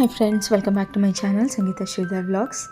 Hi friends welcome back to my channel Sangeetha Sridhar vlogs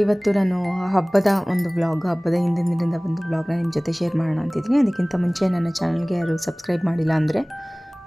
ಇವತ್ತು ನಾನು ಹಬ್ಬದ ಒಂದು ವ್ಲಾಗ್ ಹಬ್ಬದ ಹಿಂದಿನ ದಿನದಿಂದ ಒಂದು ವ್ಲಾಗ್ನ ನಿಮ್ಮ ಜೊತೆ ಶೇರ್ ಮಾಡೋಣ ಅಂತಿದ್ದೀನಿ. ಅದಕ್ಕಿಂತ ಮುಂಚೆ ನನ್ನ ಚಾನಲ್ಗೆ ಯಾರು ಸಬ್ಸ್ಕ್ರೈಬ್ ಮಾಡಿಲ್ಲ ಅಂದರೆ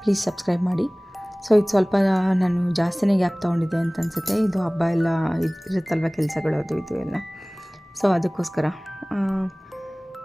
ಪ್ಲೀಸ್ ಸಬ್ಸ್ಕ್ರೈಬ್ ಮಾಡಿ. ಸೊ ಇದು ಸ್ವಲ್ಪ ನಾನು ಜಾಸ್ತಿನೇ ಗ್ಯಾಪ್ ತೊಗೊಂಡಿದ್ದೆ ಅಂತ ಅನಿಸುತ್ತೆ. ಇದು ಹಬ್ಬ ಎಲ್ಲ ಇರುತ್ತಲ್ವ ಕೆಲಸಗಳು ಅದು ಇದು ಎಲ್ಲ. ಸೊ ಅದಕ್ಕೋಸ್ಕರ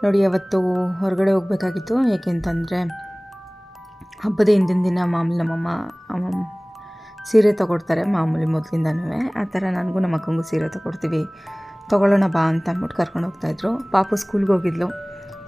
ನೋಡಿ ಅವತ್ತು ಹೊರಗಡೆ ಹೋಗಬೇಕಾಗಿತ್ತು. ಏಕೆಂತಂದರೆ ಹಬ್ಬದ ಹಿಂದಿನ ದಿನ ಮಾಮೂಲಿ ನಮ್ಮಮ್ಮ ಸೀರೆ ತೊಗೊಡ್ತಾರೆ ಮಾಮೂಲಿ ಮೊದಲಿಂದನೂ ಆ ಥರ ನನಗೂ ನಮ್ಮ ಅಕ್ಕಂಗೂ ಸೀರೆ ತೊಗೊಡ್ತೀವಿ. ತೊಗೊಳ್ಳೋಣ ಬಾ ಅಂತ ಅಂದ್ಬಿಟ್ಟು ಕರ್ಕೊಂಡು ಹೋಗ್ತಾಯಿದ್ರು ಪಾಪು ಸ್ಕೂಲ್ಗೆ ಹೋಗಿದ್ಲು.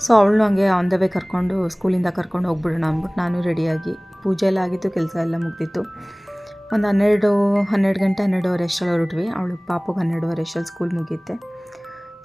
ಸೊ ಅವಳು ಹಂಗೆ ಆನ್ ದ ವೇ ಕರ್ಕೊಂಡು ಸ್ಕೂಲಿಂದ ಕರ್ಕೊಂಡು ಹೋಗ್ಬಿಡೋಣ ಅಂದ್ಬಿಟ್ಟು ನಾನು ರೆಡಿಯಾಗಿ ಪೂಜೆ ಎಲ್ಲ ಆಗಿತ್ತು, ಕೆಲಸ ಎಲ್ಲ ಮುಗ್ದಿತ್ತು. ಒಂದು ಹನ್ನೆರಡು ಹನ್ನೆರಡು ಗಂಟೆ, ಹನ್ನೆರಡುವರೆ ಅಷ್ಟರಲ್ಲಿ ಹೊರಟ್ವಿ. ಅವಳು ಪಾಪುಗೆ ಹನ್ನೆರಡುವರೆ ಅಷ್ಟರಲ್ಲಿ ಸ್ಕೂಲ್ ಮುಗಿಯುತ್ತೆ.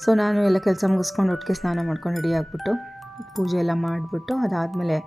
ಸೊ ನಾನು ಎಲ್ಲ ಕೆಲಸ ಮುಗಿಸ್ಕೊಂಡು ಒಟ್ಟಿಗೆ ಸ್ನಾನ ಮಾಡ್ಕೊಂಡು ರೆಡಿ ಆಗಿಬಿಟ್ಟು ಪೂಜೆ ಎಲ್ಲ ಮಾಡಿಬಿಟ್ಟು ಅದಾದಮೇಲೆ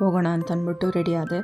ಹೋಗೋಣ ಅಂತ ಅಂದ್ಬಿಟ್ಟು ರೆಡಿ ಆದೆ.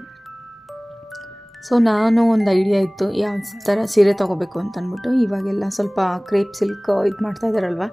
ಸೊ ನಾನು ಒಂದು ಐಡಿಯಾ ಇತ್ತು ಯಾವ ಥರ ಸೀರೆ ತೊಗೋಬೇಕು ಅಂತ ಅಂದ್ಬಿಟ್ಟು ಇವಾಗೆಲ್ಲ ಸ್ವಲ್ಪ ಕ್ರೇಪ್ ಸಿಲ್ಕ್ ಇದು ಮಾಡ್ತಾ ಇದ್ದಾರಲ್ವ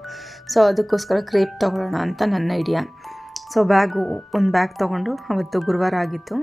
ಸೊ ಅದಕ್ಕೋಸ್ಕರ ಕ್ರೇಪ್ ತೊಗೊಳ್ಳೋಣ ಅಂತ ನನ್ನ ಐಡಿಯಾ. ಸೊ ಬ್ಯಾಗು ಒಂದು ಬ್ಯಾಗ್ ತೊಗೊಂಡು ಅವತ್ತು ಗುರುವಾರ ಆಗಿತ್ತು.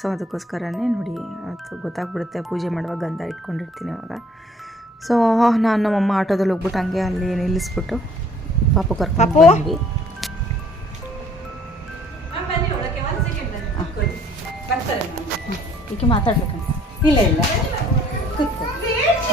ಸೊ ಅದಕ್ಕೋಸ್ಕರನೇ ನೋಡಿ ಅದು ಗೊತ್ತಾಗ್ಬಿಡುತ್ತೆ ಪೂಜೆ ಮಾಡುವಾಗ ಗಂಧ ಇಟ್ಕೊಂಡಿರ್ತೀನಿ ಅವಾಗ. ಸೊ ನಾನು ನಮ್ಮಮ್ಮ ಆಟೋದಲ್ಲಿ ಹೋಗ್ಬಿಟ್ಟು ಹಂಗೆ ಅಲ್ಲಿ ನಿಲ್ಲಿಸ್ಬಿಟ್ಟು ಪಾಪು ಕರ್ಕೊಂಡು ಈಕೆ ಮಾತಾಡ್ಬೇಕಂತ. ಇಲ್ಲ ಇಲ್ಲ.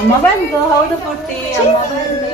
ಅಮ್ಮ ಬಂದು. ಹೌದು ಕೊಟ್ಟಿ ಅಮ್ಮ ಬಂದು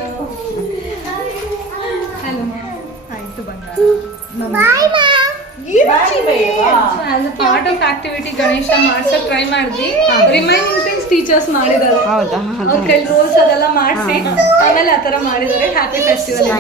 as a part of activity Ganesha ಮಾಡ್ಸಕ್ ಟ್ರೈ ಮಾಡಿದ್ವಿ ರಿಮೈನಿಂಗ್ ಥಿಂಗ್ಸ್ ಟೀಚರ್ಸ್ ಮಾಡಿದ್ದಾರೆ. ಹೌದಾ? ಅವ್ರ ಕೈ ರೂಲ್ಸ್ ಅದೆಲ್ಲ ಮಾಡಿಸಿ. ಆಮೇಲೆ ಆತರ ಮಾಡಿದ್ದಾರೆ. Happy festival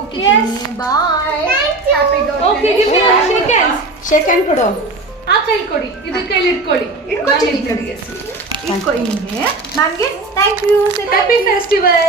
okay give okay shake hands shake hand ಕೊಡು. ಆ ಕೈ ಕೊಡಿ ಇದು ಕೈಲಿ ಇಟ್ಕೊಳ್ಳಿ ಇಟ್ಕೊಳ್ಳಿ. ಇಟ್ಕೊ ಹಿಂಗೆ ನನಗೆ thank you happy festival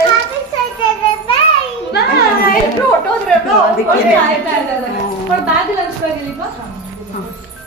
bag lunch bag ಇಲ್ಲಿ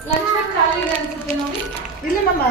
ಲಂಚ್ ಬ್ಯಾಗ್ ಖಾಲಿ ಇದೆ ಅನ್ಸುತ್ತೆ ನೋಡಿ ಇಲ್ಲ ನಮ್ಮ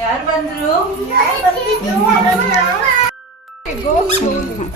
ಯಾರು ಬಂದ್ರು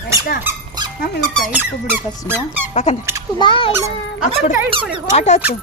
ಆಯ್ತಾ ಆಮೇಲೆ ಕೈ ಇಟ್ಕೊಬಿಡು ಫಸ್ಟ್ ಯಾಕಂದ ಆಟ ಆಯ್ತು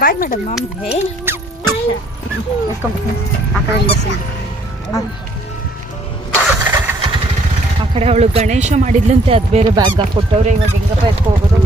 ಬಾಯ್ ಮೇಡಮ್ ಮಾಮ್ ಹೇ. ಆ ಕಡೆ ಆ. ಕಡೆ ಅವಳು ಗಣೇಶ ಮಾಡಿದ್ಲಂತೆ ಅದು ಬೇರೆ ಬ್ಯಾಗ್ ಹಾಕ್ಕೊಟ್ಟವ್ರೆ. ಇವಾಗ ಹೆಂಗಪ್ಪ ಎತ್ಕೊ ಹೋಗೋದು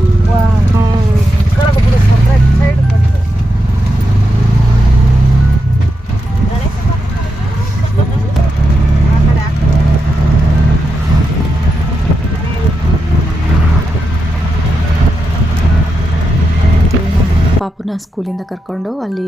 ಸ್ಕೂಲಿಂದ ಕರ್ಕೊಂಡು ಅಲ್ಲಿ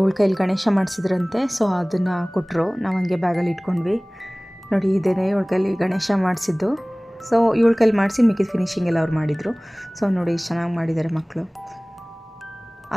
ಏಳು ಕೈಲಿ ಗಣೇಶ ಮಾಡಿಸಿದ್ರಂತೆ, ಸೊ ಅದನ್ನು ಕೊಟ್ಟರು ನಾವು ಹಂಗೆ ಬ್ಯಾಗಲ್ಲಿ ಇಟ್ಕೊಂಡ್ವಿ. ನೋಡಿ, ಇದೇನೆ ಏಳು ಕೈಲಿ ಗಣೇಶ ಮಾಡಿಸಿದ್ದು. ಸೊ ಏಳು ಕೈಲಿ ಮಾಡಿಸಿ ಮಿಕ್ಕಿದ ಫಿನಿಶಿಂಗ್ ಎಲ್ಲ ಅವ್ರು ಮಾಡಿದರು. ಸೊ ನೋಡಿ ಎಷ್ಟು ಚೆನ್ನಾಗಿ ಮಾಡಿದ್ದಾರೆ ಮಕ್ಕಳು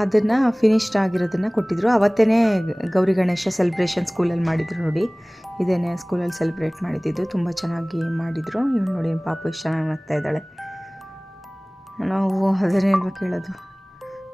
ಅದನ್ನು ಫಿನಿಶ್ಡ್ ಆಗಿರೋದನ್ನು ಕೊಟ್ಟಿದ್ರು. ಅವತ್ತೇ ಗೌರಿ ಗಣೇಶ ಸೆಲೆಬ್ರೇಷನ್ ಸ್ಕೂಲಲ್ಲಿ ಮಾಡಿದರು ನೋಡಿ. ಇದೇನೆ ಸ್ಕೂಲಲ್ಲಿ ಸೆಲೆಬ್ರೇಟ್ ಮಾಡಿದ್ದು. ತುಂಬ ಚೆನ್ನಾಗಿ ಮಾಡಿದರು. ಇವ್ನು ನೋಡಿ, ಪಾಪು ಎಷ್ಟು ಚೆನ್ನಾಗಿ ನಗ್ತಾ ಇದ್ದಾಳೆ. ನಾವು ಅದನ್ನೇ ಹೇಳ್ಬೇಕು ಕೇಳೋದು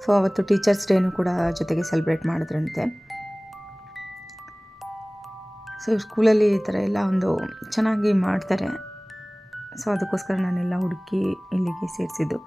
ಸೊ ಅವತ್ತು ಟೀಚರ್ಸ್ ಡೇನು ಕೂಡ ಜೊತೆಗೆ ಸೆಲೆಬ್ರೇಟ್ ಮಾಡಿದ್ರಂತೆ. ಸೊ ಸ್ಕೂಲಲ್ಲಿ ಈ ಥರ ಎಲ್ಲ ಒಂದು ಚೆನ್ನಾಗಿ ಮಾಡ್ತಾರೆ. ಸೊ ಅದಕ್ಕೋಸ್ಕರ ನಾನೆಲ್ಲ ಹುಡುಕಿ ಇಲ್ಲಿಗೆ ಸೇರಿಸಿದ್ದು.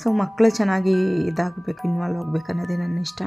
ಸೊ ಮಕ್ಕಳು ಚೆನ್ನಾಗಿ ಇದಾಗಬೇಕು ಇನ್ವಾಲ್ವ್ ಆಗಬೇಕು ಅನ್ನೋದೇ ನನ್ನ ಇಷ್ಟ.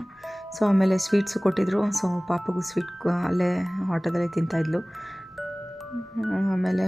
ಸೊ ಆಮೇಲೆ ಸ್ವೀಟ್ಸು ಕೊಟ್ಟಿದ್ರು. ಸೊ ಪಾಪಗೂ ಸ್ವೀಟ್ ಅಲ್ಲೇ ಆಟೋದಲ್ಲೇ ತಿಂತಾಯಿದ್ಲು ಆಮೇಲೆ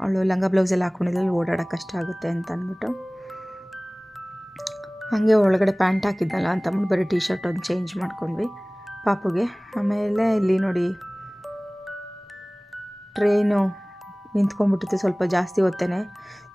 ಅವಳು ಲಂಗ ಬ್ಲೌಸ್ ಎಲ್ಲ ಹಾಕ್ಕೊಂಡಿದ್ದಲ್ಲಿ ಓಡಾಡೋಕೆ ಕಷ್ಟ ಆಗುತ್ತೆ ಅಂತ ಅಂದ್ಬಿಟ್ಟು. ಹಾಗೆ ಒಳಗಡೆ ಪ್ಯಾಂಟ್ ಹಾಕಿದ್ದಲ್ಲ ಅಂತ ಅಂದ್ಬಿಟ್ಟು ಬರೀ ಟೀ ಶರ್ಟ್ ಒಂದು ಚೇಂಜ್ ಮಾಡ್ಕೊಂಡ್ವಿ. ಪಾಪುಗೆ. ಆಮೇಲೆ ಇಲ್ಲಿ ನೋಡಿ ಟ್ರೈನು ನಿಂತ್ಕೊಂಡ್ಬಿಟ್ಟಿತ್ತು ಸ್ವಲ್ಪ ಜಾಸ್ತಿ ಹೊತ್ತೇನೆ.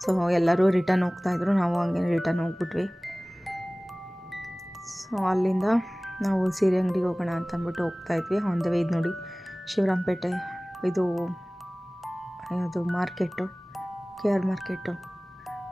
ಸೊ ಎಲ್ಲರೂ ರಿಟರ್ನ್ ಹೋಗ್ತಾಯಿದ್ರು ನಾವು ಹಂಗೆ ರಿಟರ್ನ್ ಹೋಗ್ಬಿಟ್ವಿ. ಸೊ ಅಲ್ಲಿಂದ ನಾವು ಸೀರೆ ಅಂಗಡಿಗೆ ಹೋಗೋಣ ಅಂತ ಅಂದ್ಬಿಟ್ಟು ಹೋಗ್ತಾಯಿದ್ವಿ ಆನ್ ದ ವೇ ಇದು ನೋಡಿ, ಶಿವರಾಂಪೇಟೆ, ಇದು ಅದು ಮಾರ್ಕೆಟು ಕೆ ಆರ್ ಮಾರ್ಕೆಟು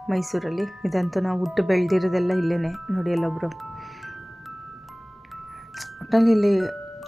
ಮೈಸೂರಲ್ಲಿ. ಇದಂತೂ ನಾವು ಹುಟ್ಟು ಬೆಳೆದಿರೋದೆಲ್ಲ ಇಲ್ಲೇ ನೋಡಿ ಎಲ್ಲೊಬ್ಬರು ಒಟ್ಟಲ್ಲಿ ಇಲ್ಲಿ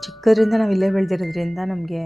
ಚಿಕ್ಕದ್ರಿಂದ ನಾವು ಇಲ್ಲೇ ಬೆಳೆದಿರೋದ್ರಿಂದ ನಮಗೆ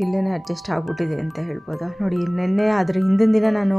ಇಲ್ಲೇ ಅಡ್ಜಸ್ಟ್ ಆಗಿಬಿಟ್ಟಿದೆ ಅಂತ ಹೇಳ್ಬೋದು? ನೋಡಿ, ನಿನ್ನೆ ಅದ್ರ ಹಿಂದಿನ ದಿನ ನಾನು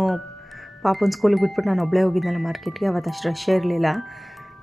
ಪಾಪನ ಸ್ಕೂಲಿಗೆ ಬಿಟ್ಬಿಟ್ಟು ನಾನು ಒಬ್ಬಳೇ ಹೋಗಿದ್ನಲ್ಲ ಮಾರ್ಕೆಟ್ಗೆ. ಅವತ್ತು ಅಷ್ಟು ರಶ್ ಇರಲಿಲ್ಲ.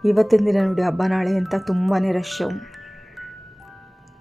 ಇವತ್ತಿನ ದಿನ ನೋಡಿ, ಹಬ್ಬ ನಾಳೆ ಅಂತ ತುಂಬಾ ರಶ್ಶು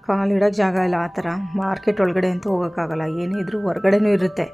ಕಾಲಿಡೋಕ್ಕೆ ಜಾಗ ಇಲ್ಲ ಆ ಥರ. ಮಾರ್ಕೆಟ್ ಒಳಗಡೆ ಅಂತೂ ಹೋಗೋಕ್ಕಾಗಲ್ಲ. ಏನೇ ಇದ್ರೂ ಹೊರಗಡೆನೂ ಇರುತ್ತೆ.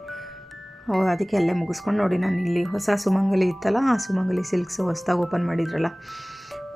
ಅದಕ್ಕೆ ಅಲ್ಲೇ ಮುಗಿಸ್ಕೊಂಡು ನೋಡಿ, ನಾನು ಇಲ್ಲಿ ಹೊಸ ಸುಮಂಗಲಿ ಇತ್ತಲ್ಲ, ಆ ಸುಮಂಗಲಿ ಸಿಲ್ಕ್ಸ್ ಹೊಸ್ದಾಗಿ ಓಪನ್ ಮಾಡಿದ್ರಲ್ಲ,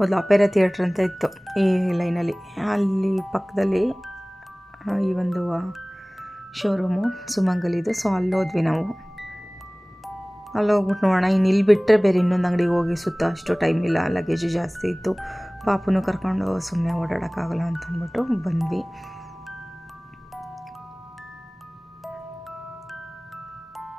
ಮೊದಲು ಅಪೇರಾ ಥಿಯೇಟ್ರ್ ಅಂತ ಇತ್ತು ಈ ಲೈನಲ್ಲಿ ಅಲ್ಲಿ. ಪಕ್ಕದಲ್ಲಿ ಈ ಒಂದು ಶೋರೂಮು ಸುಮಂಗಲಿದು ಸೊ ಅಲ್ಲಿ ಹೋದ್ವಿ ನಾವು. ಅಲ್ಲಿ ಹೋಗ್ಬಿಟ್ಟು ನೋಡೋಣ ಇನ್ನು ಇಲ್ಲಿ ಬಿಟ್ಟರೆ ಬೇರೆ ಇನ್ನೊಂದು ಅಂಗಡಿಗೆ ಹೋಗಿ ಸುತ್ತ ಅಷ್ಟು ಟೈಮ್ ಇಲ್ಲ ಲಗೇಜು ಜಾಸ್ತಿ ಇತ್ತು. ಪಾಪುನೂ ಕರ್ಕೊಂಡು ಸುಮ್ಮನೆ ಓಡಾಡೋಕ್ಕಾಗಲ್ಲ ಅಂತಂದ್ಬಿಟ್ಟು ಬಂದ್ವಿ.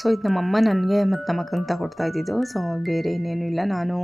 ಸೊ ಇದು ನಮ್ಮಮ್ಮ ನನಗೆ ಮತ್ತು ನಮ್ಮ ಅಕ್ಕಂಗೆ ತಗೊಡ್ತಾ ಇದ್ದಿದ್ದು. ಸೊ ಬೇರೆ ಇನ್ನೇನು ಇಲ್ಲ. ನಾನು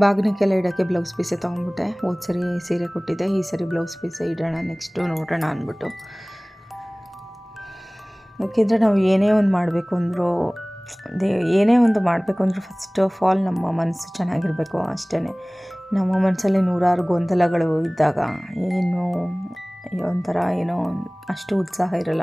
ಬಾಗಿನಕ್ಕೆಲ್ಲ ಇಡೋಕ್ಕೆ ಬ್ಲೌಸ್ ಪೀಸೇ ತೊಗೊಂಡ್ಬಿಟ್ಟೆ. ಹೋದ ಸರಿ ಸೀರೆ ಕೊಟ್ಟಿದ್ದೆ. ಈ ಸರಿ ಬ್ಲೌಸ್ ಪೀಸೆ ಇಡೋಣ ನೆಕ್ಸ್ಟು ನೋಡೋಣ ಅಂದ್ಬಿಟ್ಟು. ಯಾಕೆಂದರೆ ನಾವು ಏನೇ ಒಂದು ಮಾಡಬೇಕು ಅಂದರೂ, ದೇ, ಏನೇ ಒಂದು ಮಾಡಬೇಕು ಅಂದರೂ ಫಸ್ಟ್ ಆಫ್ ಆಲ್ ನಮ್ಮ ಮನಸ್ಸು ಚೆನ್ನಾಗಿರಬೇಕು ಅಷ್ಟೇ ನಮ್ಮ ಮನಸ್ಸಲ್ಲಿ ನೂರಾರು ಗೊಂದಲಗಳು ಇದ್ದಾಗ, ಏನು ಒಂಥರ ಏನೋ ಅಷ್ಟು ಉತ್ಸಾಹ ಇರಲ್ಲ.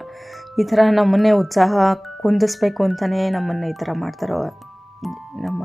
ಈ ಥರ ನಮ್ಮನ್ನೇ ಉತ್ಸಾಹ ಕುಂದಿಸ್ಬೇಕು ಅಂತಲೇ ನಮ್ಮನ್ನು ಈ ಥರ ಮಾಡ್ತಾರೋ, ನಮ್ಮ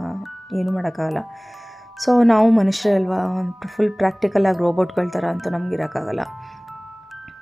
ಏನು ಮಾಡೋಕ್ಕಾಗಲ್ಲ. ಸೊ, ನಾವು ಮನುಷ್ಯರೇ ಅಲ್ವಾ? ಫುಲ್ ಪ್ರಾಕ್ಟಿಕಲಾಗಿ ರೋಬೋಟ್ಗಳ ಥರ ಅಂತೂ ನಮ್ಗೆ ಇರೋಕ್ಕಾಗಲ್ಲ.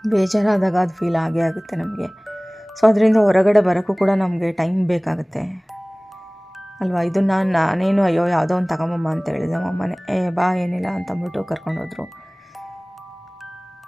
ಬೇಜಾರಾದಾಗ ಅದು ಫೀಲ್ ಆಗೇ ಆಗುತ್ತೆ ನಮಗೆ. ಸೊ, ಅದರಿಂದ ಹೊರಗಡೆ ಬರೋಕ್ಕೂ ಕೂಡ ನಮಗೆ ಟೈಮ್ ಬೇಕಾಗುತ್ತೆ. ಅಲ್ವಾ? ಇದನ್ನು ನಾನು ನಾನೇನು, ಅಯ್ಯೋ, ಯಾವುದೋ ಒಂದು ತಗೊಂಬಮ್ಮ ಅಂತ ಹೇಳಿದೆ ಅಮ್ಮನೇ ಏ, ಬಾ, ಏನಿಲ್ಲ ಅಂತಂದ್ಬಿಟ್ಟು ಕರ್ಕೊಂಡೋದ್ರು.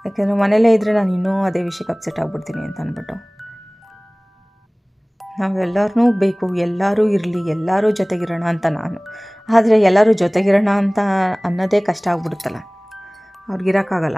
ಯಾಕೆಂದರೆ ಮನೇಲೇ ಇದ್ದರೆ ನಾನು ಇನ್ನೂ ಅದೇ ವಿಷಯಕ್ಕೆ ಅಪ್ಸೆಟ್ ಆಗ್ಬಿಡ್ತೀನಿ ಅಂತ ಅಂದ್ಬಿಟ್ಟು ನಾವೆಲ್ಲರೂ ಬೇಕು, ಎಲ್ಲರೂ ಇರಲಿ, ಎಲ್ಲರೂ ಜೊತೆಗಿರೋಣ ಅಂತ ನಾನು. ಆದರೆ ಎಲ್ಲರೂ ಜೊತೆಗಿರೋಣ ಅಂತ ಅನ್ನೋದೇ ಕಷ್ಟ ಆಗ್ಬಿಡುತ್ತಲ್ಲ. ಅವ್ರಿಗಿರೋಕ್ಕಾಗಲ್ಲ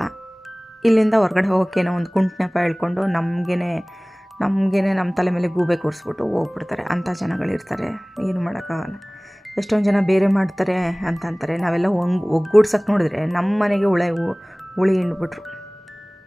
ಇಲ್ಲಿಂದ ಹೊರಗಡೆ ಹೋಗೋಕ್ಕೇನೋ ಒಂದು ಕುಂಟ್ನೆಪ ಹೇಳ್ಕೊಂಡು ನಮಗೇ ನಮಗೇನೆ ನಮ್ಮ ತಲೆ ಮೇಲೆ ಗೂಬೆ ಕೂರಿಸ್ಬಿಟ್ಟು ಹೋಗ್ಬಿಡ್ತಾರೆ. ಅಂಥ ಜನಗಳಿರ್ತಾರೆ ಏನು ಮಾಡೋಕ್ಕಾಗಲ್ಲ. ಎಷ್ಟೊಂದು ಜನ ಬೇರೆ ಮಾಡ್ತಾರೆ ಅಂತ ಅಂತಾರೆ. ನಾವೆಲ್ಲ ಒಂಗ್ ಒಗ್ಗೂಡ್ಸಕ್ಕೆ ನೋಡಿದ್ರೆ ನಮ್ಮ ಮನೆಗೆ ಉಳೆ ಉಳಿ ಹಿಂಡ್ಬಿಟ್ರು.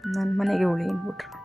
ನನ್ನ ಮನೆಗೆ ಉಳಿ ಅಂದ್ಬಿಟ್ರು.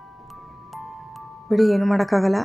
ಬಿಡಿ, ಏನು ಮಾಡೋಕ್ಕಾಗಲ್ಲ.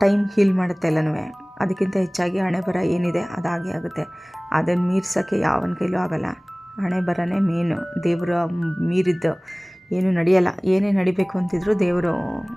ಟೈಮ್ ಹೀಲ್ ಮಾಡುತ್ತೆ ಎಲ್ಲನೂ ಅದಕ್ಕಿಂತ ಹೆಚ್ಚಾಗಿ ಹಣೆ ಬರ ಏನಿದೆ ಅದಾಗೆ ಆಗುತ್ತೆ. ಅದನ್ನು ಮೀರ್ಸೋಕ್ಕೆ ಯಾವನ ಕೈಲೂ ಆಗಲ್ಲ. ಹಣೆ ಬರನೇ ಮೇನು. ದೇವರ ಮೀರಿದ್ದು ಏನು ನಡೆಯಲ್ಲ. ಏನೇ ನಡಿಬೇಕು ಅಂತಿದ್ರು ದೇವರು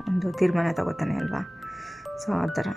ಒಂದು ತೀರ್ಮಾನ ತಗೋತಾನೆ ಅಲ್ವಾ? ಸೊ, ಆ ಥರ.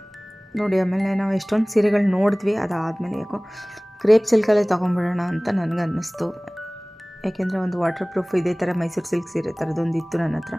ನೋಡಿ, ಆಮೇಲೆ ನಾವು ಎಷ್ಟೊಂದು ಸೀರೆಗಳು ನೋಡಿದ್ವಿ. ಅದಾದಮೇಲೆ ಯಾಕೋ ಕ್ರೇಪ್ ಸಿಲ್ಕಲ್ಲೇ ತೊಗೊಂಬಿಡೋಣ ಅಂತ ನನಗೆ ಅನ್ನಿಸ್ತು ಯಾಕೆಂದರೆ ಒಂದು ವಾಟರ್ ಪ್ರೂಫ್ ಇದೇ ಥರ ಮೈಸೂರು ಸಿಲ್ಕ್ ಸೀರೆ ಥರದೊಂದು ಇತ್ತು ನನ್ನ ಹತ್ರ.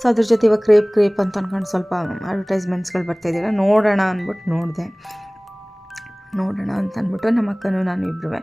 ಸೊ ಅದ್ರ ಜೊತೆ ಇವಾಗ ಕ್ರೇಪ್ ಕ್ರೇಪ್ ಅಂತ ಅಂದ್ಕೊಂಡು ಸ್ವಲ್ಪ ಅಡ್ವರ್ಟೈಸ್ಮೆಂಟ್ಸ್ಗಳು ಬರ್ತಾಯಿದ್ದೀರ ನೋಡೋಣ ಅಂದ್ಬಿಟ್ಟು ನೋಡಿದೆ. ನೋಡೋಣ ಅಂತ ಅಂದ್ಬಿಟ್ಟು ನಮ್ಮ ಅಕ್ಕನೂ ನಾನು ಇಬ್ಬರು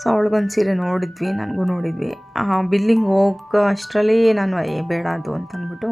ಸೊ ಅವಳಿಗೊಂದು ಸೀರೆ ನೋಡಿದ್ವಿ, ನನಗೂ ನೋಡಿದ್ವಿ. ಆ ಬಿಲ್ಲಿಂಗ್ ಹೋಗೋ ಅಷ್ಟರಲ್ಲಿ ನಾನು ಬೇಡ ಅದು ಅಂತ ಅಂದ್ಬಿಟ್ಟು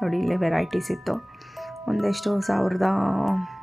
ನೋಡಿ, ಇಲ್ಲೇ ವೆರೈಟೀಸ್ ಇತ್ತು. ಒಂದೆಷ್ಟು ಸಾವಿರದ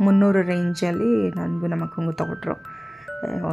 ಮುನ್ನೂರು ರೇಂಜಲ್ಲಿ ನನಗೂ ನಮ್ಮ ಅಕ್ಕಂಗೂ ತೊಗೊಟ್ರು.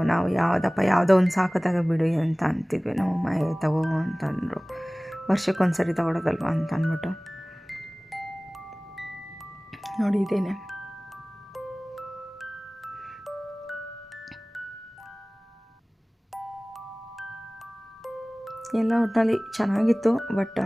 ನಾವು ಯಾವುದಪ್ಪ ಯಾವುದೋ ಒಂದು ಸಾಕು ತಗೋಬಿಡು ಅಂತ ಅಂತಿದ್ವಿ. ನಾವು ಮೈ ತಗೋ ಅಂತಂದರು ವರ್ಷಕ್ಕೊಂದು ಸರಿ ತಗೊಳೋದಲ್ವಾ ಅಂತ ಅಂದ್ಬಿಟ್ಟು. ನೋಡಿ, ಇದೇನೆ. ಎಲ್ಲ ಒಟ್ಟಿನಲ್ಲಿ ಚೆನ್ನಾಗಿತ್ತು, ಬಟ್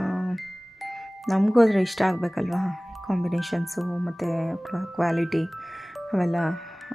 ನಮಗೂ ಅದ್ರ ಇಷ್ಟ ಆಗಬೇಕಲ್ವಾ? ಕಾಂಬಿನೇಷನ್ಸು ಮತ್ತು ಕ್ವಾಲಿಟಿ ಅವೆಲ್ಲ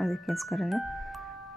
ಅದಕ್ಕೋಸ್ಕರನೇ.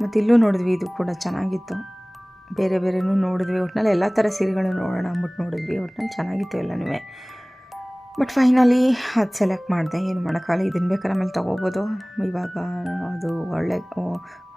ಮತ್ತು ಇಲ್ಲೂ ನೋಡಿದ್ವಿ ಇದು ಕೂಡ ಚೆನ್ನಾಗಿತ್ತು. ಬೇರೆ ಬೇರೆನೂ ನೋಡಿದ್ವಿ. ಒಟ್ಟಿನಲ್ಲಿ ಎಲ್ಲ ಥರ ಸೀರೆಗಳು ನೋಡೋಣ ಅಂದ್ಬಿಟ್ಟು ನೋಡಿದ್ವಿ. ಒಟ್ಟಿನಲ್ಲಿ ಚೆನ್ನಾಗಿತ್ತು ಎಲ್ಲನೂ ಬಟ್ ಫೈನಲಿ ಅದು ಸೆಲೆಕ್ಟ್ ಮಾಡಿದೆ. ಏನು ಮಾಡೋಕ್ಕಾಗಲ್ಲ ಇದನ್ನು ಬೇಕಾದ್ರೆ ಆಮೇಲೆ ತೊಗೋಬೋದು. ಇವಾಗ ಅದು ಒಳ್ಳೆ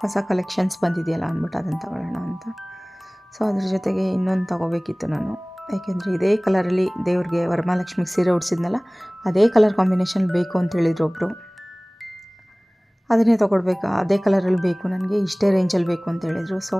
ಹೊಸ ಕಲೆಕ್ಷನ್ಸ್ ಬಂದಿದೆಯಲ್ಲ ಅಂದ್ಬಿಟ್ಟು ಅದನ್ನು ತಗೊಳ್ಳೋಣ ಅಂತ. ಸೊ ಅದ್ರ ಜೊತೆಗೆ ಇನ್ನೊಂದು ತೊಗೋಬೇಕಿತ್ತು ನಾನು. ಯಾಕೆಂದರೆ ಇದೇ ಕಲರಲ್ಲಿ ದೇವ್ರಿಗೆ ವರಮಹಾಲಕ್ಷ್ಮಿಗೆ ಸೀರೆ ಉಡ್ಸಿದ್ನಲ್ಲ, ಅದೇ ಕಲರ್ ಕಾಂಬಿನೇಷನ್ ಬೇಕು ಅಂತ ಹೇಳಿದ್ರು ಒಬ್ಬರು ಅದನ್ನೇ ತೊಗೊಳ್ಬೇಕು. ಅದೇ ಕಲರಲ್ಲಿ ಬೇಕು. ನನಗೆ ಇಷ್ಟೇ ರೇಂಜಲ್ಲಿ ಬೇಕು ಅಂತ ಹೇಳಿದರು. ಸೊ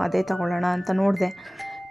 ಅದೇ ತೊಗೊಳ್ಳೋಣ ಅಂತ ನೋಡಿದೆ.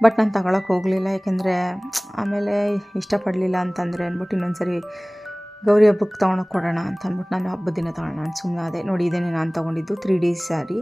ಬಟ್ ನಾನು ತಗೊಳಕ್ಕೆ ಹೋಗಲಿಲ್ಲ. ಯಾಕೆಂದರೆ, ಆಮೇಲೆ ಇಷ್ಟಪಡಲಿಲ್ಲ ಅಂತಂದರೆ ಅಂದ್ಬಿಟ್ಟು ಇನ್ನೊಂದು ಸರಿ ಗೌರಿ ಹಬ್ಬಕ್ಕೆ ತೊಗೊಳಕ್ಕೆ ಕೊಡೋಣ ಅಂತ ಅಂದ್ಬಿಟ್ಟು ನಾನು ಹಬ್ಬದ ದಿನ ತೊಗೊಳ್ಳೋಣ. ಅಂತ ಸುಮ್ಮನೆ ಅದೇ ನೋಡಿ ಇದೇನೆ ನಾನು ತೊಗೊಂಡಿದ್ದು three D sari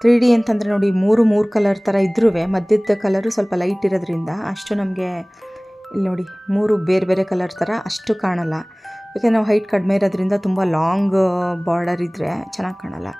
three D ಅಂತಂದರೆ ನೋಡಿ ಮೂರು ಮೂರು ಕಲರ್ ಥರ ಇದ್ರೂ ಮಧ್ಯದ ಕಲರು ಸ್ವಲ್ಪ ಲೈಟ್ ಇರೋದ್ರಿಂದ ಅಷ್ಟು ನಮಗೆ ಇಲ್ಲಿ ನೋಡಿ ಮೂರು ಬೇರೆ ಬೇರೆ ಕಲರ್ ಥರ ಅಷ್ಟು ಕಾಣಲ್ಲ. ಯಾಕೆಂದರೆ ನಾವು ಹೈಟ್ ಕಡಿಮೆ ಇರೋದ್ರಿಂದ ತುಂಬ ಲಾಂಗ್ ಬಾರ್ಡರ್ ಇದ್ದರೆ ಚೆನ್ನಾಗಿ ಕಾಣಲ್ಲ.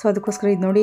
ಸೊ ಅದಕ್ಕೋಸ್ಕರ ಇದು ನೋಡಿ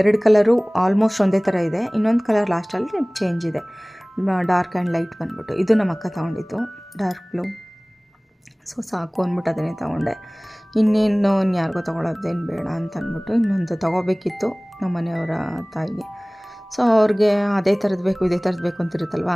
ಎರಡು ಕಲರು ಆಲ್ಮೋಸ್ಟ್ ಒಂದೇ ಥರ ಇದೆ. ಇನ್ನೊಂದು ಕಲರ್ ಲಾಸ್ಟಲ್ಲಿ ಚೇಂಜ್ ಇದೆ. ಡಾರ್ಕ್ ಆ್ಯಂಡ್ ಲೈಟ್ ಬಂದ್ಬಿಟ್ಟು. ಇದು ನಮ್ಮ ಅಕ್ಕ ತೊಗೊಂಡಿದ್ದು ಡಾರ್ಕ್ ಬ್ಲೂ ಸೊ ಸಾಕು ಅಂದ್ಬಿಟ್ಟು ಅದನ್ನೇ ತೊಗೊಂಡೆ. ಇನ್ನೇನು ಯಾರಿಗೋ ತೊಗೊಳೋದೇನು ಬೇಡ ಅಂತ ಅಂದ್ಬಿಟ್ಟು ಇನ್ನೊಂದು ತೊಗೋಬೇಕಿತ್ತು ನಮ್ಮ ಮನೆಯವರ ತಾಯಿಗೆ. ಸೊ ಅವ್ರಿಗೆ ಅದೇ ಥರದ್ದು ಬೇಕು, ಇದೇ ಥರದ್ದು ಬೇಕು ಅಂತಿರುತ್ತಲ್ವ?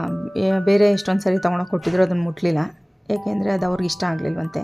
ಬೇರೆ ಎಷ್ಟೊಂದು ಸರಿ ತೊಗೊಳಕ್ಕೆ ಕೊಟ್ಟಿದ್ರು ಅದನ್ನು ಮುಟ್ಲಿಲ್ಲ. ಏಕೆಂದರೆ ಅದು ಅವ್ರಿಗೆ ಇಷ್ಟ ಆಗಲಿಲ್ವಂತೆ.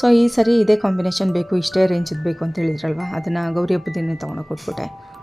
ಸೊ ಈ ಸರಿ ಇದೇ ಕಾಂಬಿನೇಷನ್ ಬೇಕು, ಇಷ್ಟೇ ರೇಂಜದ್ದು ಬೇಕು ಅಂತ ಹೇಳಿದ್ರಲ್ವ? ಅದನ್ನು ಗೌರಿ ಹಬ್ಬದಿನ ತೊಗೊಂಡೋಗಿ ಕೊಟ್ಬಿಟ್ಟೆ.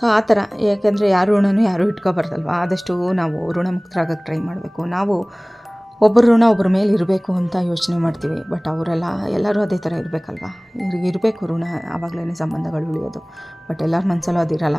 ಸೊ ಆ ಥರ. ಏಕೆಂದರೆ ಯಾರು ಋಣನೂ ಯಾರೂ ಇಟ್ಕೊಬಾರ್ದಲ್ವ? ಆದಷ್ಟು ನಾವು ಋಣಮುಕ್ತರಾಗಕ್ಕೆ ಟ್ರೈ ಮಾಡಬೇಕು. ನಾವು ಒಬ್ಬರು ಋಣ ಒಬ್ಬರ ಮೇಲೆ ಇರಬೇಕು ಅಂತ ಯೋಚನೆ ಮಾಡ್ತೀವಿ. ಬಟ್ ಅವರೆಲ್ಲ, ಎಲ್ಲರೂ ಅದೇ ಥರ ಇರಬೇಕಲ್ವ? ಇವ್ರಿಗೆ ಇರಬೇಕು ಋಣ. ಆವಾಗಲೇ ಸಂಬಂಧಗಳು ಉಳಿಯೋದು. ಬಟ್ ಎಲ್ಲರ ಮನಸ್ಸಲ್ಲೂ ಅದಿರಲ್ಲ.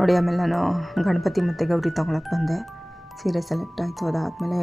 ನೋಡಿ, ಆಮೇಲೆ ನಾನು ಗಣಪತಿ ಮತ್ತು ಗೌರಿ ತೊಗೊಳಕ್ಕೆ ಬಂದೆ. ಸೀರೆ ಸೆಲೆಕ್ಟ್ ಆಯಿತು. ಅದಾದಮೇಲೆ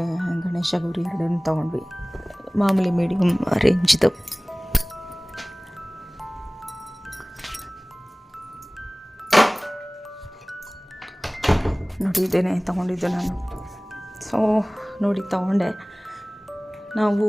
ಗಣೇಶ ಗೌರಿ ಎರಡನ್ನು ತೊಗೊಂಡ್ವಿ. ಮಾಮೂಲಿ ಮೀಡಿಯಮ್ ರೇಂಜ್ದು ನೋಡಿ, ಇದೇನೆ ತೊಗೊಂಡಿದ್ದು ನಾನು. ಸೊ ನೋಡಿ, ತೊಗೊಂಡೆ. ನಾವು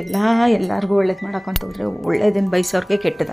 ಎಲ್ಲ, ಎಲ್ಲರಿಗೂ ಒಳ್ಳೇದು ಮಾಡೋಕ್ಕಂತ ಹೋದರೆ ಒಳ್ಳೇದನ್ನು ಬಯಸೋರಿಗೆ ಕೆಟ್ಟದ.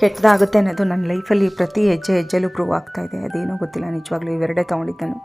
ಕೆಟ್ಟದಾಗುತ್ತೆ ಅನ್ನೋದು ನನ್ನ ಲೈಫಲ್ಲಿ ಪ್ರತಿ ಹೆಜ್ಜೆ ಹೆಜ್ಜೆಲೂ ಪ್ರೂವ್ ಆಗ್ತಾಯಿದೆ ಅದೇನೋ ಗೊತ್ತಿಲ್ಲ, ನಿಜವಾಗ್ಲೂ ಇವೆರಡೇ ತೊಗೊಂಡಿದ್ದು ನಾನು.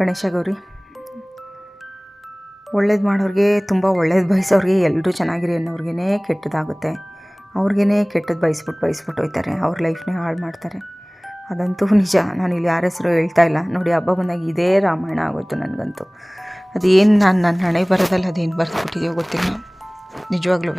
ಗಣೇಶ ಗೌರಿ. ಒಳ್ಳೇದು ಮಾಡೋರಿಗೆ ತುಂಬ ಒಳ್ಳೇದು ಬಯಸೋರಿಗೆ ಎಲ್ಲರೂ ಚೆನ್ನಾಗಿರಿ ಅನ್ನೋರ್ಗೇ ಕೆಟ್ಟದಾಗುತ್ತೆ. ಅವ್ರಿಗೇ ಕೆಟ್ಟದ್ದು ಬಯಸ್ಬಿಟ್ಟು ಬಯಸ್ಬಿಟ್ಟು ಹೋಯ್ತಾರೆ, ಅವ್ರ ಲೈಫ್ನೇ ಹಾಳು ಮಾಡ್ತಾರೆ. ಅದಂತೂ ನಿಜ, ನಾನು ಇಲ್ಲಿ ಯಾರ ಹೆಸರು ಹೇಳ್ತಾ ಇಲ್ಲ. ನೋಡಿ, ಹಬ್ಬ ಬಂದಾಗ ಇದೇ ರಾಮಾಯಣ ಆಗೋಯ್ತು ನನಗಂತೂ. ಅದೇನು ನಾನು ನನ್ನ ಹಣೆ ಬರೋದಲ್ಲ, ಅದೇನು ಬರೆದ್ಬಿಟ್ಟಿದೆಯೋ ಗೊತ್ತಿಲ್ಲ. ನಿಜವಾಗ್ಲೂ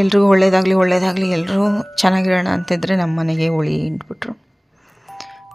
ಎಲ್ರಿಗೂ ಒಳ್ಳೇದಾಗಲಿ ಒಳ್ಳೇದಾಗಲಿ ಎಲ್ಲರೂ ಚೆನ್ನಾಗಿರೋಣ ಅಂತಿದ್ರೆ ನಮ್ಮ ಮನೆಗೆ ಉಳಿ ಇಂಟ್ಬಿಟ್ರು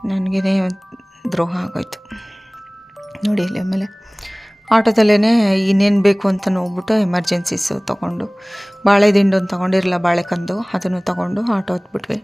ನನಗೇ ದ್ರೋಹ ಆಗೋಯ್ತು. ನೋಡಿ, ಇಲ್ಲಿ ಆಮೇಲೆ ಆಟೋದಲ್ಲೇ ಇನ್ನೇನು ಬೇಕು ಅಂತ ಹೋಗ್ಬಿಟ್ಟು ಎಮರ್ಜೆನ್ಸೀಸು ತೊಗೊಂಡು, ಬಾಳೆ ದಿಂಡು ಒಂದು ತೊಗೊಂಡಿರಲ್ಲ ಬಾಳೆಕಂದು ಅದನ್ನು ತೊಗೊಂಡು ಆಟೋ ಹತ್ಬಿಟ್ವಿ.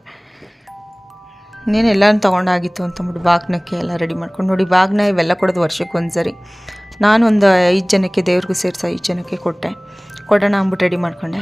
ಇನ್ನೇನು ಎಲ್ಲನೂ ತೊಗೊಂಡಾಗಿತ್ತು ಅಂತಂದ್ಬಿಟ್ಟು ಬಾಗ್ನಕ್ಕೆ ಎಲ್ಲ ರೆಡಿ ಮಾಡ್ಕೊಂಡು, ನೋಡಿ ಬಾಗ್ನ ಇವೆಲ್ಲ ಕೊಡೋದು ವರ್ಷಕ್ಕೆ ಒಂದು ಸರಿ ನಾನು ಒಂದು ಐದು ಜನಕ್ಕೆ, ದೇವ್ರಿಗೂ ಸೇರಿಸಿ ಐದು ಜನಕ್ಕೆ ಕೊಟ್ಟೆ. ಕೊಡೋಣ ಅಂದ್ಬಿಟ್ಟು ರೆಡಿ ಮಾಡ್ಕೊಂಡೆ.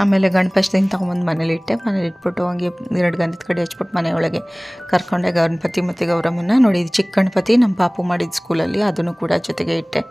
ಆಮೇಲೆ ಗಣಪತಿನ ತೊಗೊಂಬಂದು ಮನೇಲಿ ಇಟ್ಟೆ. ಮನೇಲಿ ಇಟ್ಬಿಟ್ಟು ಹಂಗೆ ಎರಡು ಗಂಧದ ಕಡೆ ಹಚ್ಬಿಟ್ಟು ಮನೆಯೊಳಗೆ ಕರ್ಕೊಂಡೆ ಗಣಪತಿ ಮತ್ತು ಗೌರಮ್ಮನ ನೋಡಿ. ಇದು ಚಿಕ್ಕ ಗಣಪತಿ, ನಮ್ಮ ಪಾಪು ಮಾಡಿದ ಸ್ಕೂಲಲ್ಲಿ ಅದನ್ನು ಕೂಡ ಜೊತೆಗೆ ಇಟ್ಟೆ.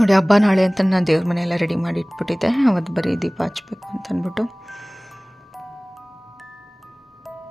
ನೋಡಿ, ಹಬ್ಬ ನಾಳೆ ಅಂತ ನಾನು ದೇವ್ರ ಮನೆಯೆಲ್ಲ ರೆಡಿ ಮಾಡಿ ಇಟ್ಬಿಟ್ಟಿದ್ದೆ. ಅವತ್ತು ಬರೀ ದೀಪ ಹಚ್ಬೇಕು ಅಂತ ಅಂದ್ಬಿಟ್ಟು.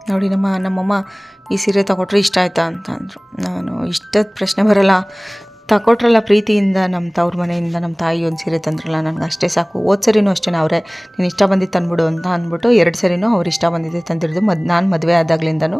ನೋಡಿ, ನಮ್ಮ ನಮ್ಮಮ್ಮ ಈ ಸೀರೆ ತಗೊಟ್ರೆ ಇಷ್ಟ ಆಯ್ತಾ ಅಂತ ಅಂದರು. ನಾನು ಇಷ್ಟದ ಪ್ರಶ್ನೆ ಬರಲ್ಲ. ತಗೊಟ್ರಲ್ಲ ಪ್ರೀತಿಯಿಂದ ನಮ್ಮ ತವ್ರ ಮನೆಯಿಂದ ನಮ್ಮ ತಾಯಿ ಒಂದು ಸೀರೆ ತಂದ್ರಲ್ಲ, ನನಗೆ ಅಷ್ಟೇ ಸಾಕು. ಹೋದ ಸರಿನೂ ಅಷ್ಟೇ ಅವರೇ ನೀನು ಇಷ್ಟ ಬಂದಿದ್ದು ತಂದ್ಬಿಡು ಅಂತ ಅಂದ್ಬಿಟ್ಟು ಎರಡು ಸರಿನೂ ಅವ್ರು ಇಷ್ಟ ಬಂದಿದ್ದೆ ತಂದಿರೋದು. ಮದ್, ನಾನು ಮದುವೆ ಆದಾಗ್ಲಿಂದನೂ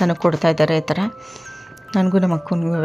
ನನಗೆ ಕೊಡ್ತಾ ಇದ್ದಾರೆ ಈ ಥರ ನನಗೂ ನಮ್ಮ ಅಕ್ಕನಿಗೂ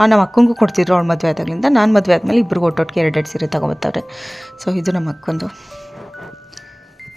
ಆ ನಮ್ಮ ಅಕ್ಕನಿಗೂ ಕೊಡ್ತಿದ್ರು ಅವ್ಳು ಮದುವೆ ಆದಾಗ್ಲಿಂದ. ನಾನು ಮದುವೆ ಆದಮೇಲೆ ಇಬ್ಬರು ಒಟ್ಟೊಟ್ಟಿಗೆ ಎರಡೆರಡು ಸೀರೆ ತಗೊಬತ್ತವ್ರೆ ಸೊ ಇದು ನಮ್ಮ ಅಕ್ಕಂದು.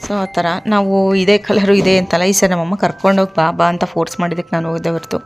ಸೊ ಆ ಥರ ನಾವು ಇದೇ ಕಲರು, ಇದೆ ಅಂತಲ್ಲ, ಈ ಸರಿ ನಮ್ಮಮ್ಮ ಕರ್ಕೊಂಡೋಗಿ ಬಾ ಬಾ ಅಂತ ಫೋರ್ಸ್ ಮಾಡಿದ್ದಕ್ಕೆ ನಾನು ಹೋಗಿದ್ದೆ ಹೊರತು.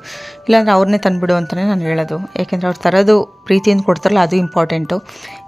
ಇಲ್ಲಾಂದರೆ ಅವ್ರನ್ನೇ ತಂದುಬಿಡು ಅಂತಲೇ ನಾನು ಹೇಳೋದು. ಯಾಕೆಂದರೆ ಅವ್ರು ತರೋದು ಪ್ರೀತಿಯಿಂದ ಕೊಡ್ತಾರಲ್ಲ, ಅದು ಇಂಪಾರ್ಟೆಂಟು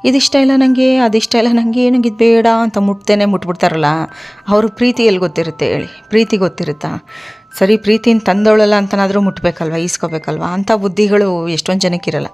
ಇದಿಷ್ಟ ಇಲ್ಲ ನನಗೆ ಅದಿಷ್ಟ ಇಲ್ಲ ನನಗೆ ಏನಂಗೆ ಇದು ಬೇಡ ಅಂತ ಮುಟ್ತೇನೆ ಮುಟ್ಬಿಡ್ತಾರಲ್ಲ, ಅವ್ರ ಪ್ರೀತಿ ಎಲ್ಲಿ ಗೊತ್ತಿರುತ್ತೆ ಹೇಳಿ? ಪ್ರೀತಿ ಗೊತ್ತಿರುತ್ತಾ? ಸರಿ, ಪ್ರೀತಿಯಿಂದ ತಂದವಳಲ್ಲ ಅಂತನಾದರೂ ಮುಟ್ಬೇಕಲ್ವ, ಈಸ್ಕೋಬೇಕಲ್ವ? ಅಂಥ ಬುದ್ಧಿಗಳು ಎಷ್ಟೊಂದು ಜನಕ್ಕಿರಲ್ಲ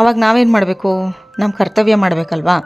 ಅವಾಗ ನಾವೇನು ಮಾಡಬೇಕು? ನಮ್ಮ ಕರ್ತವ್ಯ ಮಾಡಬೇಕಲ್ವಾ?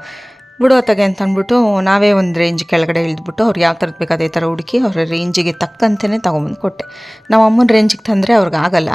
ಬಿಡು ತಗೆ ಅಂತ ಅಂದ್ಬಿಟ್ಟು ನಾವೇ ಒಂದು ರೇಂಜ್ ಕೆಳಗಡೆ ಇಳಿದ್ಬಿಟ್ಟು ಅವ್ರಿಗೆ ಯಾವ ಥರದ್ದು ಬೇಕು ಅದೇ ಥರ ಹುಡುಕಿ ಅವ್ರ ರೇಂಜಿಗೆ ತಕ್ಕಂತೆಯೇ ತೊಗೊಂಬಂದು ಕೊಟ್ಟೆ. ನಮ್ಮ ಅಮ್ಮನ ರೇಂಜಿಗೆ ತಂದರೆ ಅವ್ರಿಗೆ ಆಗಲ್ಲ,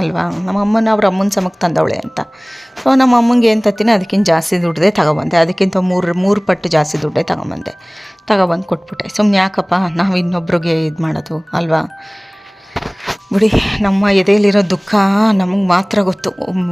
ಅಲ್ವಾ? ನಮ್ಮ ಅಮ್ಮನ ಅವ್ರ ಅಮ್ಮನ ಸಮಕ್ಕೆ ತಂದವಳೆ ಅಂತ. ಸೊ ನಮ್ಮ ಅಮ್ಮಂಗೆ ಏನು ತತ್ತೀನಿ? ಅದಕ್ಕಿಂತ ಜಾಸ್ತಿ ದುಡ್ಡೇ ತಗೊಬಂದೆ. ಅದಕ್ಕಿಂತ ಮೂರು ಮೂರು ಪಟ್ಟು ಜಾಸ್ತಿ ದುಡ್ಡೇ ತಗೊಂಬಂದೆ. ತಗೊಬಂದು ಕೊಟ್ಬಿಟ್ಟೆ. ಸುಮ್ಮನೆ ಯಾಕಪ್ಪ? ನಾವು ಇನ್ನೊಬ್ರಿಗೆ ಇದು ಮಾಡೋದು, ಅಲ್ವಾ? ಬಿಡಿ, ನಮ್ಮ ಎದೆಯಲ್ಲಿರೋ ದುಃಖ ನಮಗೆ ಮಾತ್ರ ಗೊತ್ತು.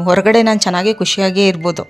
ಹೊರಗಡೆ ನಾನು ಚೆನ್ನಾಗೇ ಖುಷಿಯಾಗೇ ಇರ್ಬೋದು.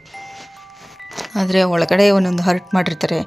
ಆದರೆ ಒಳಗಡೆ ಒಂದೊಂದು ಹರ್ಟ್ ಮಾಡಿರ್ತಾರೆ,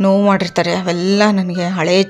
ನೋವು ಮಾಡಿರ್ತಾರೆ, ಅವೆಲ್ಲ ನನಗೆ ಹಳೆ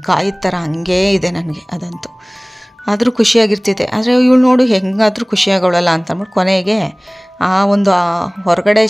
ಗಾಯದ ಥರ ಹಂಗೇ ಇದೆ ನನಗೆ ಅದಂತೂ. ಆದರೂ ಖುಷಿಯಾಗಿರ್ತಿದೆ. ಆದರೆ ಇವಳು ನೋಡು ಹೆಂಗಾದರೂ ಖುಷಿಯಾಗೋಳಲ್ಲ ಅಂತ ಅಂದ್ಬಿಟ್ಟು ಕೊನೆಗೆ ಆ ಒಂದು ಹೊರಗಡೆ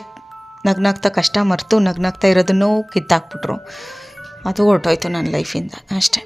ನಗ್ನಾಗ್ತಾ ಕಷ್ಟ ಮರೆತು ನಗ್ನಾಗ್ತಾ ಇರೋದನ್ನೂ ಕಿತ್ತಾಕ್ಬಿಟ್ರು. ಅದು ಹೊರಟೋಯ್ತು ನನ್ನ ಲೈಫಿಂದ ಅಷ್ಟೇ.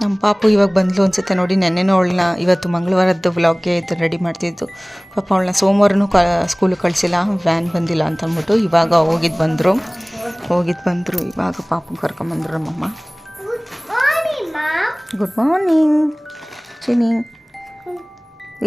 ನಮ್ಮ ಪಾಪು ಇವಾಗ ಬಂದಲು ಅನ್ಸುತ್ತೆ ನೋಡಿ, ನೆನ್ನೆನೂ ಅವಳನ್ನ ಇವತ್ತು ಮಂಗಳವಾರದ್ದು ವ್ಲಾಗ್ಗೆ ಇದು ರೆಡಿ ಮಾಡ್ತಿದ್ದು. ಪಾಪ ಅವಳನ್ನ ಸೋಮವಾರನೂ ಕ ಸ್ಕೂಲಿಗೆ ಕಳಿಸಿಲ್ಲ ವ್ಯಾನ್ ಬಂದಿಲ್ಲ ಅಂತ ಅಂದ್ಬಿಟ್ಟು ಇವಾಗ ಹೋಗಿದ್ದು ಬಂದರು. ಹೋಗಿದ್ದು ಬಂದರು, ಇವಾಗ ಪಾಪು ಕರ್ಕೊಂಬಂದ್ರು ನಮ್ಮಮ್ಮ. ಗುಡ್ ಮಾರ್ನಿಂಗ್ ಚಿನಿ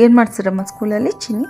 ಏನು ಮಾಡ್ತೀರಮ್ಮ ಸ್ಕೂಲಲ್ಲಿ ಚಿನಿ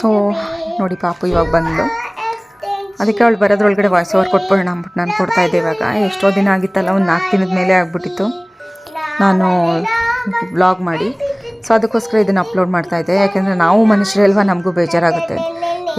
ಸೊ ನೋಡಿ ಪಾಪು ಇವಾಗ T ಅದಕ್ಕೆ ಅವಳು ಬರೋದ್ರೊಳಗಡೆ ವಾಯ್ಸ್ ಓವರ್ ಕೊಟ್ಬಿಡೋಣ ಅಂದ್ಬಿಟ್ಟು ನಾನು ಕೊಡ್ತಾ ಇದ್ದೆ ಇವಾಗ. ಎಷ್ಟೋ ದಿನ ಆಗಿತ್ತಲ್ಲ, ಒಂದು ನಾಲ್ಕು ದಿನದ ಮೇಲೆ ಆಗಿಬಿಟ್ಟಿತ್ತು. ನಾನು ವ್ಲಾಗ್ ಮಾಡಿ. ಸೊ ಅದಕ್ಕೋಸ್ಕರ ಇದನ್ನು ಅಪ್ಲೋಡ್ ಮಾಡ್ತಾ ಇದ್ದೆ. ಯಾಕೆಂದರೆ ನಾವು ಮನುಷ್ಯರಲ್ವಾ ನಮಗೂ ಬೇಜಾರಾಗುತ್ತೆ.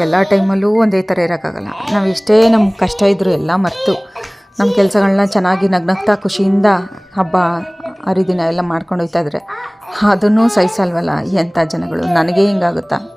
ಎಲ್ಲ ಟೈಮಲ್ಲೂ ಒಂದೇ ಥರ ಇರೋಕ್ಕಾಗಲ್ಲ. ನಾವು ಎಷ್ಟೇ ನಮ್ಮ ಕಷ್ಟ ಇದ್ದರೂ ಎಲ್ಲ ಮರೆತು. ನಮ್ಮ ಕೆಲಸಗಳನ್ನ ಚೆನ್ನಾಗಿ ನಗ್ನಗ್ತಾ ಖುಷಿಯಿಂದ ಹಬ್ಬ, ಹರಿದಿನ ಎಲ್ಲ ಮಾಡ್ಕೊಂಡು ಇದ್ರೆ, ಅದನ್ನೂ ಸಹಿಸಲ್ವಲ್ಲ ಎಂಥ ಜನಗಳು? ನನಗೆ ಹಿಂಗಾಗುತ್ತಾ?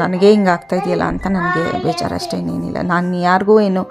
ನನಗೆ ಹಿಂಗೆ ಆಗ್ತಾ ಇದೆಯಲ್ಲ ಅಂತ ನನಗೆ ಬೇಜಾರು ಅಷ್ಟೇ, ಇನ್ನೇನಿಲ್ಲ. ನಾನು ಯಾರಿಗೂ ಏನು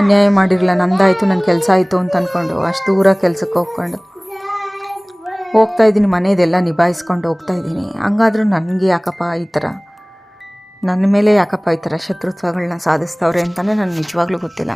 ಅನ್ಯಾಯ ಮಾಡಿರಲಿಲ್ಲ. ನಂದಾಯಿತು ನನ್ನ ಕೆಲಸ ಆಯಿತು ಅಂತ ಅಂದ್ಕೊಂಡು ಅಷ್ಟು ದೂರ ಕೆಲಸಕ್ಕೆ ಹೋಗ್ಕೊಂಡು ಹೋಗ್ತಾ ಇದ್ದೀನಿ ಮನೆಯದೆಲ್ಲ ನಿಭಾಯಿಸ್ಕೊಂಡು ಹೋಗ್ತಾ ಇದ್ದೀನಿ ಹಂಗಾದ್ರೂ ನನಗೆ ಯಾಕಪ್ಪ ಈ ಥರ? ನನ್ನ ಮೇಲೆ ಯಾಕಪ್ಪ ಈ ಥರ ಶತ್ರುತ್ವಗಳನ್ನ ಸಾಧಿಸ್ತವ್ರೆ ಅಂತಲೇ ನನಗೆ ನಿಜವಾಗ್ಲೂ ಗೊತ್ತಿಲ್ಲ.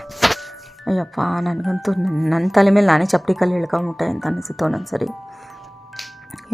ಅಯ್ಯಪ್ಪ, ನನಗಂತೂ ನನ್ನ ತಲೆ ಮೇಲೆ ನಾನೇ ಚಪ್ಪಡಿ ಕಲ್ಲು ಇಳ್ಕೊಂಬಿಟ್ಟೆ ಅಂತ ಅನಿಸುತ್ತೆ ಒಂದೊಂದು ಸರಿ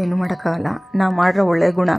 ಏನೂ ಮಾಡೋಕ್ಕಾಗಲ್ಲ. ನಾವು ಮಾಡಿರೋ ಒಳ್ಳೆ ಗುಣ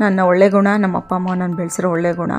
ನನ್ನ ಒಳ್ಳೆ ಗುಣ, ನಮ್ಮ ಅಪ್ಪ, ಅಮ್ಮ ನಾನು ಬೆಳೆಸಿರೋ ಒಳ್ಳೆ ಗುಣ.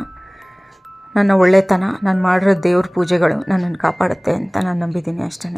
ನನ್ನ ಒಳ್ಳೆತನ, ನಾನು ಮಾಡಿರೋ ದೇವ್ರ ಪೂಜೆಗಳು ನನ್ನನ್ನು ಕಾಪಾಡುತ್ತೆ ಅಂತ ನಾನು ನಂಬಿದ್ದೀನಿ ಅಷ್ಟೇ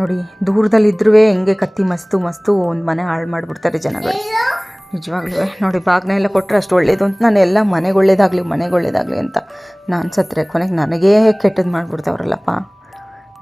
ನೋಡಿ ದೂರದಲ್ಲಿದ್ದರೂ ಹೆಂಗೆ ಕತ್ತಿ ಮಸ್ತು ಮಸ್ತು ಒಂದು ಮನೆ ಹಾಳು ಮಾಡಿಬಿಡ್ತಾರೆ ಜನಗಳು. ನಿಜವಾಗ್ಲೂ ನೋಡಿ ಬಾಗ್ನ ಎಲ್ಲ ಕೊಟ್ಟರೆ ಅಷ್ಟು ಒಳ್ಳೇದು ಅಂತ. ನಾನು ಎಲ್ಲ ಮನೆಗೆ ಒಳ್ಳೇದಾಗಲಿ ಮನೆಗೆ ಒಳ್ಳೇದಾಗಲಿ ಅಂತ ನಾನು ಸತ್ತರೆ ಕೊನೆಗೆ ನನಗೇ ಕೆಟ್ಟದ್ದು ಮಾಡಿಬಿಡ್ತಾವ್ರಲ್ಲಪ್ಪ.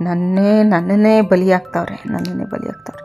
ನನ್ನೇ, ನನ್ನನ್ನೇ ಬಲಿ ಆಗ್ತಾವ್ರೆ ನನ್ನನ್ನೇ ಬಲಿ ಆಗ್ತಾವ್ರೆ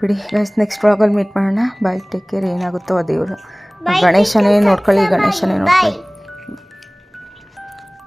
ಬಿಡಿ ಗೈಸ್ ನೆಕ್ಸ್ಟ್ ವ್ಲಾಗಲ್ಲಿ ಮೀಟ್ ಮಾಡೋಣ. ಬಾಯ್ ಟೇಕ್ ಕೇರ್ ಏನಾಗುತ್ತೋ ಆ ದೇವರು. ಗಣೇಶನೇ ನೋಡ್ಕೊಳ್ಳಿ ಗಣೇಶನೇ ನೋಡ್ಕೊಳ್ಳಿ.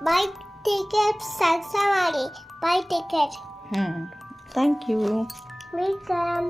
ಬೈ ಟಿಕೆಟ್ ಸಬ್ಸ್ಕ್ರೈಬ್ ಮಾಡಿ. ಬೈ ಟಿಕೆಟ್ ಹ್ಞೂ ಥ್ಯಾಂಕ್ ಯು ವೆಲ್ಕಮ್